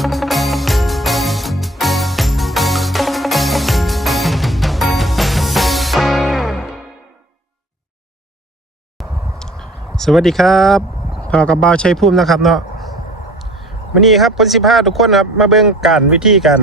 สวัสดีครับพอกับบ่าวชัยภูมินะครับเนาะวันนี้ครับคนสิบห้าทุกคนครับมาเบิ่งการวิธีการ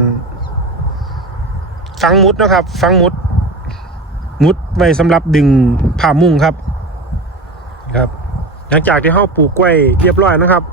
ฟังมุดนะครับฟังมุด มุดไว้สำหรับดึงผ่ามุ่งครับ ครับ หลังจากที่เฮาปลูกกล้วยเรียบร้อยนะครับ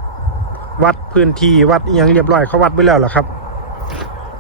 วัดพื้นที่วัดยังเรียบร้อยเขาวัดไว้แล้วล่ะครับ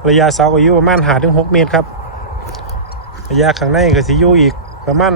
ระยะเสาก็อยู่ประมาณหาถึงหกเมตรครับ ระยะข้างในก็สิอยู่อีกประมาณ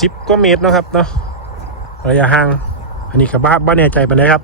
สิบกว่าเมตรนะครับเนาะระยะห่างอันนี้กับบ้าบ้าแน่ใจไปเลยครับ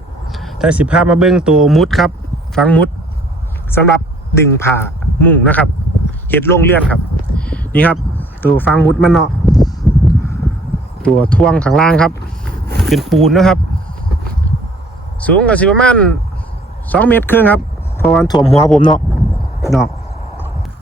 แต่สิภาพมาเบิ้งตัวมุดครับฟังมุดสำหรับดึงผ่ามุ่งนะครับเห็ดลงเลื่อนครับ นี่ครับ ตัวฟังมุดมันเนาะตัวท่วงข้างล่างครับ เป็นปูนนะครับ สูงกว่าสิประมาณสองเมตรครึ่งครับเพราะว่าถ่วมหัวผมเนาะเนาะ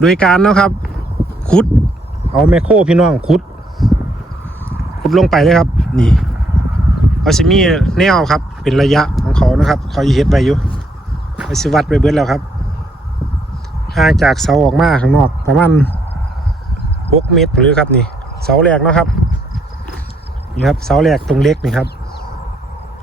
โดยการเนาะครับขุด เอาแมคโครพี่น้องขุดขุดลงไปเลยครับ นี่เอาซิมีแนวครับ เป็นระยะของเขานะครับเขาอีเฮ็ดไปอยู่ไปสิวัดไปเบิดแล้วครับห่างจากเสาออกมาข้างนอกประมาณหกเมตรหรือครับนี่ เสาแรกเนาะครับนี่ครับเสาแรกตรงเล็กนี่ครับ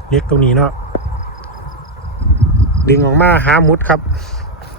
เล็กตรงนี้เนาะ ดึงออกมาหามุดครับ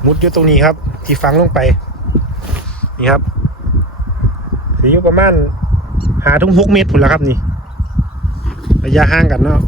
มุดอยู่ตรงนี้ครับ ที่ฝังลงไป นี่ครับสีอยู่ประมาณหาทุ่งหกเมตรผุนแล้วครับนี่ระยะห่างกันเนาะ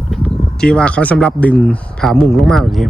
ที่ว่าเขาสำหรับดึงผ่ามุ่งลงมาแบบนี้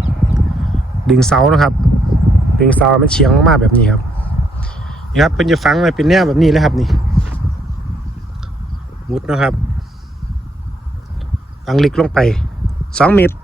ดึงเสานะครับ ดึงเสามันเฉียงลงมาแบบนี้ครับนี่ครับเป็นจะฝังไว้เป็นแนวแบบนี้เลยครับนี่มุดนะครับฝังลึกลงไปสองเมตร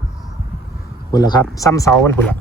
ผุนแล้วครับ ซ้ำเสามันผุนละ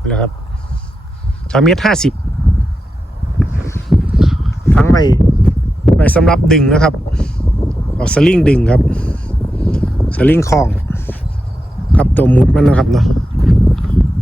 ผุนแล้วครับสองเมตรห้าสิบฝังไว้ไปสำหรับดึงนะครับเอาสลิงดึงครับ สลิงคล้องกับตัวมุดมันนะครับเนาะ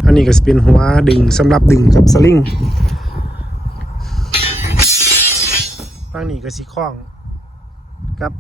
อันนี้ก็จะเป็นหัวดึงสำหรับดึงกับสลิงฝั่งนี้ก็สีคล้องกับ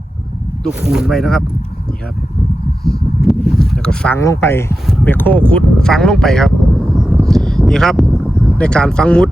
ลูกปูนไว้นะครับนี่ครับ แล้วก็ฝังลงไป เมโครคุดฝังลงไปครับ นี่ครับในการฝังมุด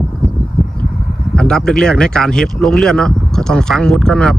อันดับแรกๆในการเฮ็ดลงเลื่อนเนาะก็ต้องฝังมุดก่อนนครับ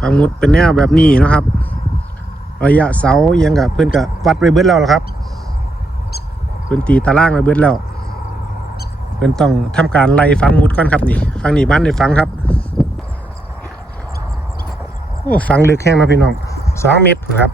ฝังมุดเป็นแนวแบบนี้นะครับ ระยะเสาเอียังกับเพื่อนกับวัดไปเบิดแล้วละครับเพื่อนตีตารางไปเบิดแล้วเพื่อนต้องทำการไล่ฝังมุดก่อนครับนี่ฝังนี่บ้านได้ฝังครับโอ้ฝังลึกแห้งนะพี่น้องสองเมตรครับ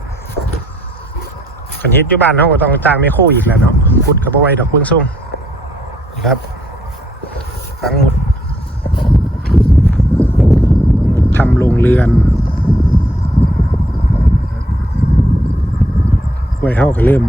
คันเฮ็ดอยู่บ้านเขาก็ต้องจ้างไมโครอีกแล้วเนาะพุดกับเอาไว้ดอกเพิ่งส่งนี่ครับฝังหมดทำโรงเรือนกล้วยเฮาก็เริ่ม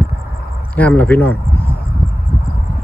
งามแล้วพี่น้อง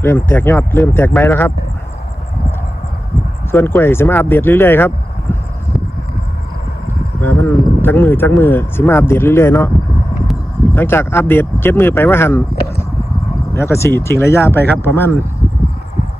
เริ่มแตกยอด เริ่มแตกใบแล้วครับ ส่วนกล้วยสิมาอัปเดตเรื่อยๆครับมามันจักมือจักมือสิมาอัปเดตเรื่อยๆเนาะ หลังจากอัปเดตเก็บมือไปว่าหันแล้วก็สีทิ้งระยะไปครับ ประมาณ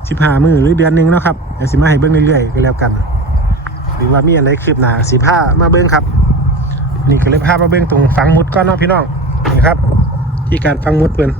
สิบห้ามือหรือเดือนหนึ่งเนาะครับเดี๋ยวสิมาให้เบิ้งเรื่อยๆก็แล้วกัน หรือว่ามีอะไรคืบหน้าสีผ้ามาเบิ้งครับ นี่ก็เลยพามาเบิ้งตรงฝังมุดก้อนนาะพี่น้องนี่ครับ ที่การฝังมุดเพื่อน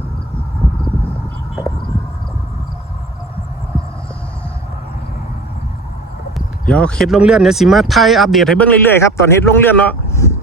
เดี๋ยวเฮ็ดลงเลื่อนเดี๋ยสิมาไทยอัปเดตให้เบิ้งเรื่อยๆครับตอนเฮ็ดลงเลื่อนเนาะ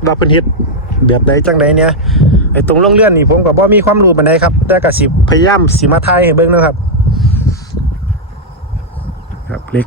ว่าเพิ่นเฮ็ดแบบใดจังใดเนี่ย ไอ้ตรงลงเลื่อนนี่ผมก็บ่มีความรู้ปานใดครับ แต่ก็สิพยายามสิมาไทยให้เบิ้งนะครับ ครับเล็ก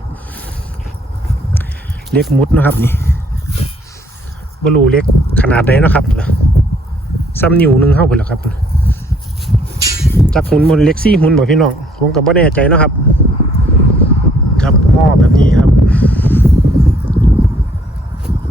เล็กมุดนะครับนี่บรูเล็กขนาดไหนะครับซ้ำนิ้วหนึ่งเข้าไปแล้วครับจากหุ่นบนเล็กซี่หุ่นบ่พี่น้องผมกับบ่แน่ใจเนาะครับ ครับอ้อแบบนี้ครับ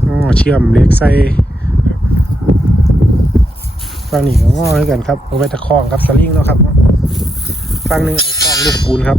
อ้อเชื่อมเล็กใส่ ฟังนี่ก็ง้อด้วยกันครับเอาไว้ตะคองครับสลิงเนาะครับฟังหนึ่งเอาคองลูกปูนครับ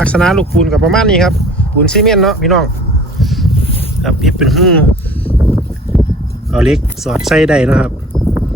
ลักษณะลูกปูนกับประมาณนี้ครับ ปูนซีเมนต์เนาะพี่น้อง ครับเฮ็ดเป็นหูเอาเล็กสอดใส่ได้นะครับ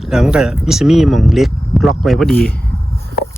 แล้วมันก็มิสมีหมองเล็กล็อกไว้พอดี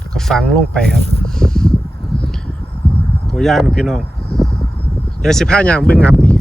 แล้วก็ฝังลงไปครับตัวย่างนะพี่น้องเดี๋ยวสิพาย่างเบิ้งครับนี่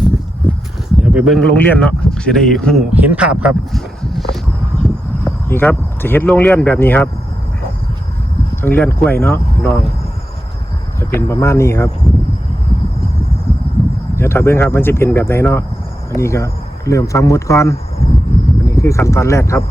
เดี๋ยวไปเบิ้งโรงเรียนเนาะ สิได้หูเห็นภาพครับ นี่ครับจะเฮ็ดโรงเรือนแบบนี้ครับโรงเรือนกล้วยเนาะลอง จะเป็นประมาณนี้ครับ เดี๋ยวถ้าเบิ่งครับมันจะเป็นแบบไหนเนาะอันนี้ก็เริ่มฟังมุดก่อน อันนี้คือขั้นตอนแรกครับ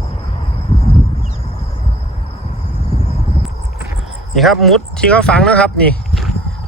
นี่ครับมุดที่เขาฝังนะครับ นี่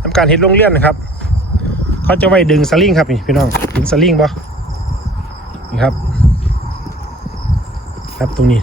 ทำการเฮ็ดโรงเรือนนะครับเขาจะไว้ดึงสลิงครับนี่พี่น้องดึงสลิงบ่ นี่ครับ ครับตรงนี้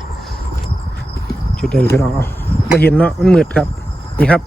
ชุดเดินพี่น้องเอาไม่เห็นเนาะมันมืดครับ นี่ครับ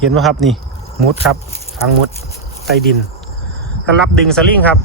เห็นไหมครับนี่มุดครับฝังมุดใต้ดินสำหรับดึงสลิงครับ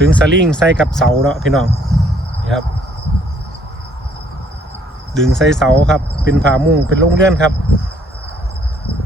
ดึงสลิงใส่กับเสาเนาะพี่น้องนี่ครับ ดึงใส่เสาครับ เป็นผามุ่งเป็นโรงเรือนครับ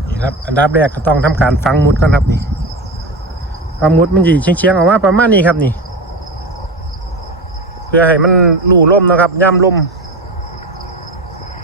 นี่ครับ อันดับแรกก็ต้องทำการฝังมุดก่อนครับนี่ ฝังมุดมันจีเชียงๆออกมาประมาณนี้ครับนี่ เพื่อให้มันลู่ล่มนะครับย่ำล่ม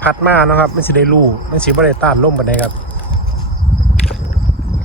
พัดมานะครับ มันสิได้ลู่มันสิบ่ได้ต้านล่มบันไดครับ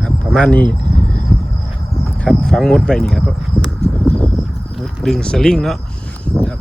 ครับประมาณนี้ครับฝังมุดไปนี่ครับมุดดึงสลิงเนาะครับ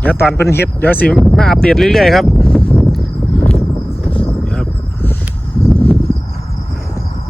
เดี๋ยวตอนเพิ่นเฮ็ดเดี๋ยวสิมาอัปเดตเรื่อยๆครับ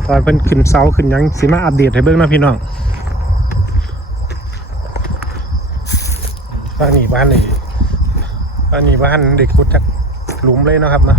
ตอนเพิ่นขึ้นเสาขึ้นยังสิมาอัปเดตให้เบิ่งนาะพี่น้องบ้านนี้บ้านนี้บ้านนี้บ้านเด็กขุดจากหลุมเลยนะครับนะ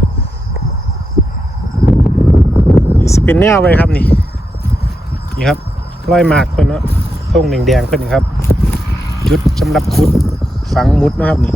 สเป็นแนวไว้ครับนี่นี่ครับร้อยหมากเพิ่นเนาะต้งแดงๆเพิ่นนี่ครับจุดสำหรับขุดฝังมุดนะครับนี่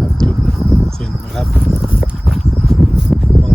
ครับจุดเส้นนะครับ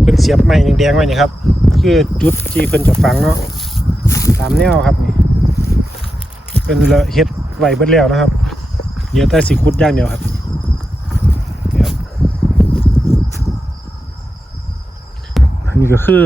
เป็นเสียบไม้แดงๆไว้นี่ครับ คือจุดที่เพิ่นจะฝังเนาะตามแนวครับนี่เป็นละเฮ็ดไว้เบิดแล้วนะครับเหลือแต่สิขุดย่างเดียวครับนี่ครับอันนี้ก็คือ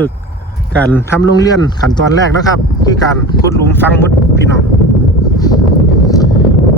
การทำโรงเรือนขั้นตอนแรกนะครับ คือการขุดหลุมฝังมุดพี่น้อง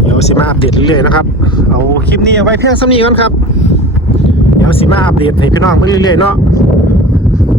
เดี๋ยวสิมาอัปเดตเรื่อยๆนะครับ เอาคลิปนี้เอาไว้เพียงสำนี้ก่อนครับ เดี๋ยวสิมาอัปเดตให้พี่น้องไปเรื่อยๆเนาะ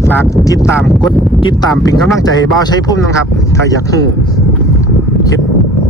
ฝากติดตามกดติดตามเป็นกำลังใจให้เบาใช้พุ่มนะครับ ถ้าอยากหูเฮ็ด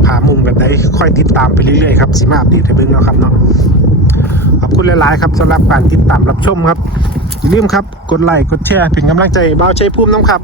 ผ่ามุงแบบใดค่อยติดตามไปเรื่อยๆครับสิมาอัปเดตให้เบิ่งเนาะครับเนาะขอบคุณหลายๆครับสำหรับการติดตามรับชมครับอย่าลืมครับกดไลค์กดแชร์เป็นกำลังใจให้าใช้พุ่มน้ำครับ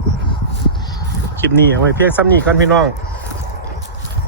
คลิปนี้เอาไว้เพียงซ้ำนี้ก่อนพี่น้อง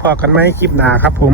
พอกันไหมคลิปหน้าครับผม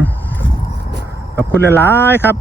ขอบคุณหลายๆครับ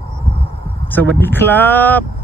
สวัสดีครับ